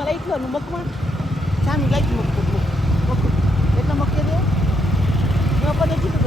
મકમાં લખ્યો ને મકમાં સામે લખ્યું મકું મકું એટલે મકે દે. પછી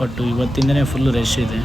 ಬಟ್ ಇವತ್ತಿಂದನೇ ಫುಲ್ ರಶ್ ಇದೆ.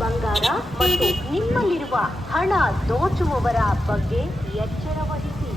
ಬಂಗಾರ ಮತ್ತು ನಿಮ್ಮಲ್ಲಿರುವ ಹಣ ದೋಚುವವರ ಬಗ್ಗೆ ಎಚ್ಚರ ವಹಿಸಿ.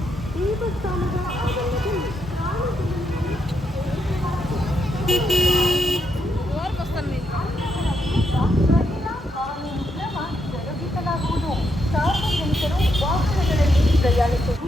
ಸಾರ್ವಜನಿಕರು ವಾಹನಗಳಲ್ಲಿ ಪ್ರಯಾಣಿಸುವುದು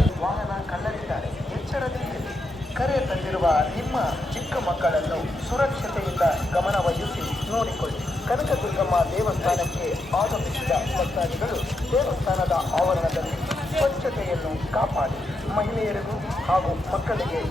ತಂದಿರುವ ನಿಮ್ಮ ಚಿಕ್ಕ ಮಕ್ಕಳನ್ನು ಸುರಕ್ಷತೆಯಿಂದ ಗಮನವಹಿಸಿ ನೋಡಿಕೊಳ್ಳಿ ಕನಕದುರ್ಗಮ್ಮ ದೇವಸ್ಥಾನಕ್ಕೆ ಆಗಮಿಸಿದ ಭಕ್ತಾದಿಗಳು ದೇವಸ್ಥಾನದ ಆವರಣದಲ್ಲಿ ಸ್ವಚ್ಛತೆಯನ್ನು ಕಾಪಾಡಿ ಮಹಿಳೆಯರಿಗೂ ಹಾಗೂ ಮಕ್ಕಳಿಗೆ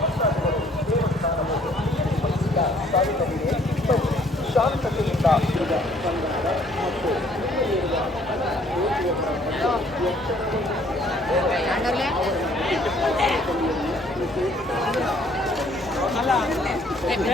ಭಕ್ತಾದಿಗಳು ದೇವಸ್ಥಾನವು ನಿರ್ಮಿಸಿದ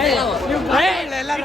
ಎಲ್ಲರೂ.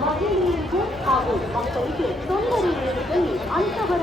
ಮಹಿಳೆಯರಿಗೂ ಹಾಗೂ ಮಕ್ಕಳಿಗೆ ತೊಂದರೆ ನೀಡಿದಲ್ಲಿ ಅಂತವರ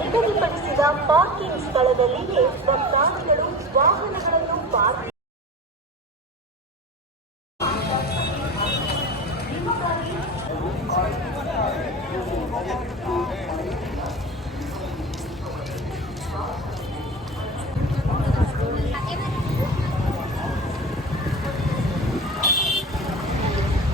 ನಿಗದಿಪಡಿಸಿದ ಪಾರ್ಕಿಂಗ್ ಸ್ಥಳದಲ್ಲಿಯೇ ಭಕ್ತಾದಿಗಳು ವಾಹನಗಳ